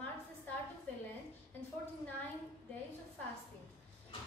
marks the start of the Lent and 49 days of fasting.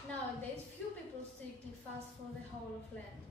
Nowadays, few people strictly fast for the whole of Lent.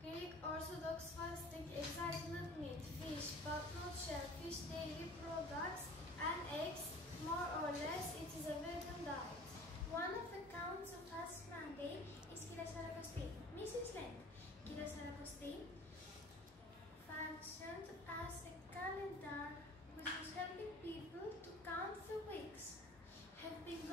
Greek Orthodox fasting is not meat,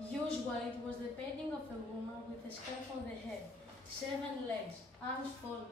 Usually it was the painting of a woman with a scarf on the head, seven legs, arms folded.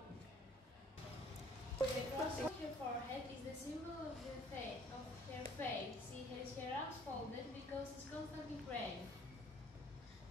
The cross on her forehead is the symbol of, the faith, of her faith. She has her arms folded because she's constantly praying.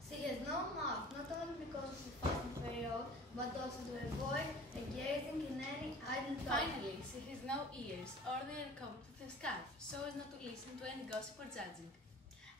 She has no mouth, not only because she fasts very old, but also to avoid gazing in any idle thought. Finally, she has no ears, or they are covered with a scarf, so as not to listen to any gossip or judging.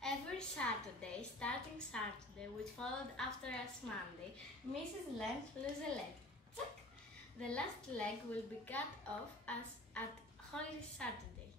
Every Saturday, starting Saturday, which followed after us Monday, Mrs. Lent lose a leg. Check! The last leg will be cut off as at Holy Saturday.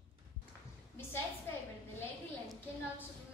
Besides paper, the lady Lent can also fabric